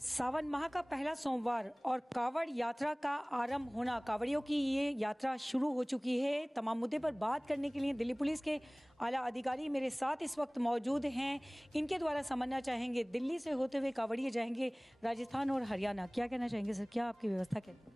सावन माह का पहला सोमवार और कावड़ यात्रा का आरंभ होना। कावड़ियों की ये यात्रा शुरू हो चुकी है। तमाम मुद्दे पर बात करने के लिए दिल्ली पुलिस के आला अधिकारी मेरे साथ इस वक्त मौजूद हैं। इनके द्वारा समझना चाहेंगे दिल्ली से होते हुए कावड़िए जाएँगे राजस्थान और हरियाणा। क्या कहना चाहेंगे सर? क्या आपकी व्यवस्था कहती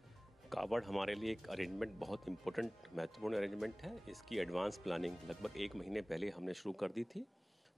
कावड़ हमारे लिए एक अरेंजमेंट बहुत इंपॉर्टेंट महत्वपूर्ण अरेंजमेंट है। इसकी एडवांस प्लानिंग लगभग एक महीने पहले हमने शुरू कर दी थी।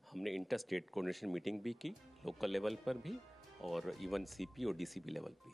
हमने इंटर स्टेट कोऑर्डिनेशन मीटिंग भी की लोकल लेवल पर भी। और इवन सीपी और डीसीपी लेवल पे,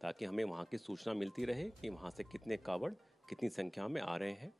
ताकि हमें वहाँ की सूचना मिलती रहे कि वहाँ से कितने कावड़, कितनी संख्या में आ रहे हैं।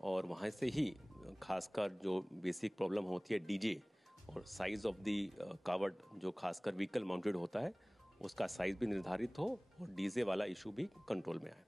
और वहाँ से ही, खासकर जो बेसिक प्रॉब्लम होती है डीजे और साइज़ ऑफ़ दी कावड़ जो खासकर व्हीकल माउंटेड होता है, उसका साइज़ भी निर्धारित हो और डीजे वाला इशू भी कंट्रोल में आए।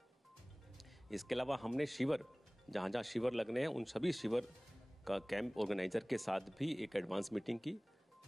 इसके अलावा हमने शिवर, जहाँ जहाँ शिवर लगने हैं, उन सभी शिवर का कैंप ऑर्गेनाइजर के साथ भी एक एडवांस मीटिंग की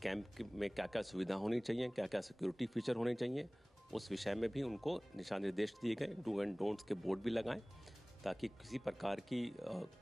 कैंप में क्या क्या सुविधा होनी चाहिए क्या क्या सिक्योरिटी फीचर होने चाहिए, उस विषय में भी उनको दिशा निर्देश दिए गए। डू एंड डोंट्स के बोर्ड भी लगाएँ, ताकि किसी प्रकार की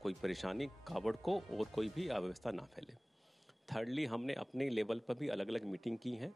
कोई परेशानी, कावड़ को और कोई भी अव्यवस्था ना फैले। थर्डली हमने अपने लेवल पर भी अलग अलग मीटिंग की हैं,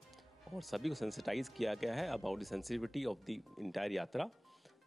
और सभी को सेंसिटाइज किया गया है about the sensitivity of the entire यात्रा।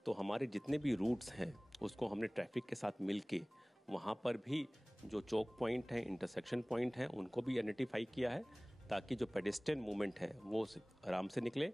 तो हमारे जितने भी रूट्स हैं, उसको हमने ट्रैफ़िक के साथ मिल के वहाँ पर भी जो चौक पॉइंट हैं, इंटरसेक्शन पॉइंट हैं, उनको भी आइडेंटिफाई किया है ताकि जो पेडिस्ट्रियन मूवमेंट है, वो आराम से निकले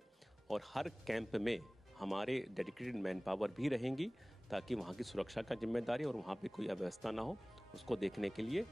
और हर कैंप में हमारे डेडिकेटेड मैन पावर भी रहेंगी ताकि वहाँ की सुरक्षा का ज़िम्मेदारी और वहाँ पे कोई अव्यवस्था ना हो। उसको देखने के लिए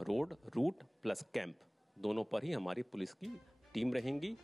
रोड रूट प्लस कैंप दोनों पर ही हमारी पुलिस की टीम रहेंगी।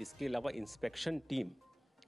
इसके अलावा इंस्पेक्शन टीम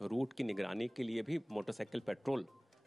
रूट की निगरानी के लिए भी मोटरसाइकिल पेट्रोल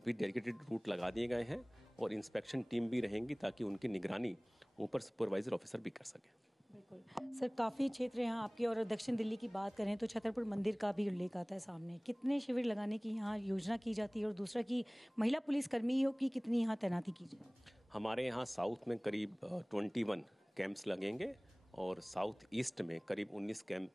भी डेडिकेटेड रूट लगा दिए गए हैं। और इंस्पेक्शन टीम भी रहेंगी ताकि उनकी निगरानी ऊपर सुपरवाइजर ऑफिसर भी कर सकें। बिल्कुल। सर काफ़ी क्षेत्र यहाँ आपके और दक्षिण दिल्ली की बात करें तो छतरपुर मंदिर का भी उल्लेख आता है सामने। कितने शिविर लगाने की यहाँ योजना की जाती है और दूसरा कि महिला पुलिस कर्मियों की कितनी यहाँ तैनाती की जाए? हमारे यहाँ साउथ में करीब ट्वेंटी वन कैंप्स लगेंगे और साउथ ईस्ट में करीब उन्नीस कैंप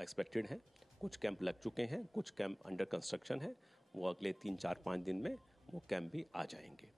एक्सपेक्टेड हैं। कुछ कैंप लग चुके हैं कुछ कैंप अंडर कंस्ट्रक्शन है। वो अगले तीन चार पाँच दिन में वो कैंप भी आ जाएँगे।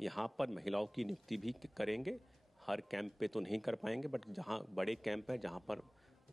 यहाँ पर महिलाओं की नियुक्ति भी करेंगे। हर कैंप पे तो नहीं कर पाएँगे बट जहाँ बड़े कैंप है, जहाँ पर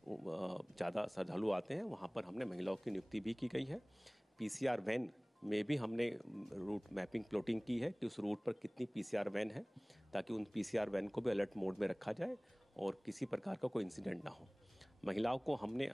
ज़्यादा श्रद्धालु आते हैं, वहाँ पर हमने महिलाओं की नियुक्ति भी की गई है। पीसीआर वैन में भी हमने रूट मैपिंग प्लॉटिंग की है कि उस रूट पर कितनी पीसीआर वैन है, ताकि उन पीसीआर वैन को भी अलर्ट मोड में रखा जाए और किसी प्रकार का कोई इंसिडेंट ना हो। महिलाओं को हमने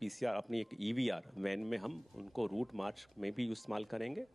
पीसीआर अपनी एक ईवीआर वैन में हम उनको रूट मार्च में भी इस्तेमाल करेंगे।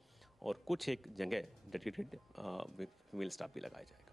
और कुछ एक जगह डेडिकेटेड फीमेल स्टाफ भी लगाया जाएगा।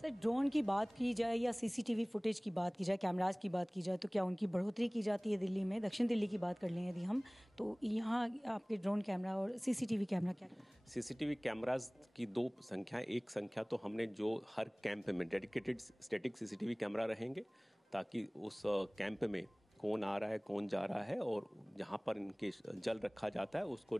सर ड्रोन की बात की जाए या सीसीटीवी फुटेज की बात की जाए कैमराज की बात की जाए तो क्या उनकी बढ़ोतरी की जाती है दिल्ली में? दक्षिण दिल्ली की बात कर लें यदि हम तो यहाँ आपके ड्रोन कैमरा और सीसीटीवी कैमरा क्या सीसीटीवी कैमराज की दो संख्या एक संख्या तो हमने जो हर कैंप में डेडिकेटेड स्टेटिक सीसीटीवी कैमरा रहेंगे ताकि उस कैंप में कौन आ रहा है कौन जा रहा है और जहाँ पर इनके जल रखा जाता है उसको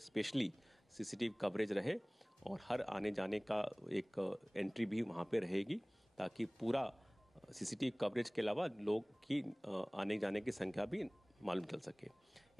स्पेशली सीसीटीवी कवरेज रहे और हर आने जाने का एक एंट्री भी वहाँ पे रहेगी ताकि पूरा सीसीटीवी कवरेज के अलावा लोग की आने जाने की संख्या भी मालूम चल सके।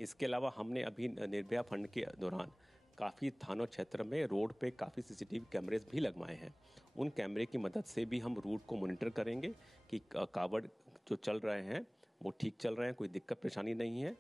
इसके अलावा हमने अभी निर्भया फंड के दौरान काफ़ी थानों क्षेत्र में रोड पे काफ़ी सीसीटीवी कैमरेज भी लगवाए हैं। उन कैमरे की मदद से भी हम रूट को मॉनिटर करेंगे कि, कावड़ जो चल रहे हैं, वो ठीक चल रहे हैं, कोई दिक्कत परेशानी नहीं है।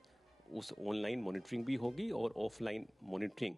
उस ऑनलाइन मॉनिटरिंग भी होगी और ऑफलाइन मॉनिटरिंग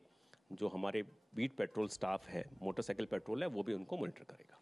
जो हमारे बीट पेट्रोल स्टाफ है मोटरसाइकिल पेट्रोल है वो भी उनको मॉनिटर करेगा।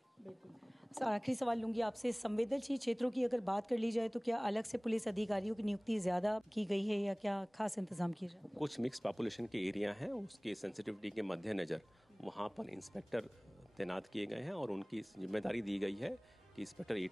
सर आखिरी सवाल लूँगी आपसे। संवेदनशील क्षेत्रों की अगर बात कर ली जाए तो क्या अलग से पुलिस अधिकारियों की नियुक्ति ज़्यादा की गई है या क्या खास इंतज़ाम किया जाए कुछ मिक्स पॉपुलेशन के एरिया हैं उसके सेंसिटिविटी के मद्देनज़र वहाँ पर इंस्पेक्टर तैनात किए गए हैं और उनकी ज़िम्मेदारी दी गई है कि इंस्पेक्टर ए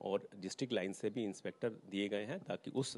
और डिस्ट्रिक्ट लाइन से भी इंस्पेक्टर दिए गए हैं ताकि उस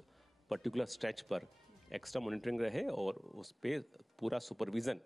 पर्टिकुलर स्ट्रेच पर एक्स्ट्रा मॉनिटरिंग रहे और उस पर पूरा सुपरविज़न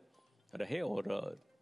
रहे और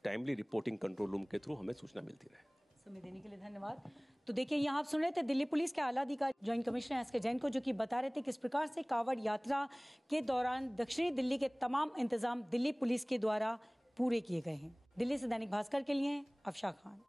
टाइमली रिपोर्टिंग कंट्रोल रूम के थ्रू हमें सूचना मिलती रहे। समय देने के लिए धन्यवाद। तो देखिए, यहाँ आप सुन रहे थे दिल्ली पुलिस के आला अधिकारी ज्वाइंट कमिश्नर एस के जैन को, जो कि बता रहे थे किस प्रकार से कावड़ यात्रा के दौरान दक्षिणी दिल्ली के तमाम इंतज़ाम दिल्ली पुलिस के द्वारा पूरे किए गए हैं। दिल्ली से दैनिक भास्कर के लिए अफशा खान।